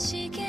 し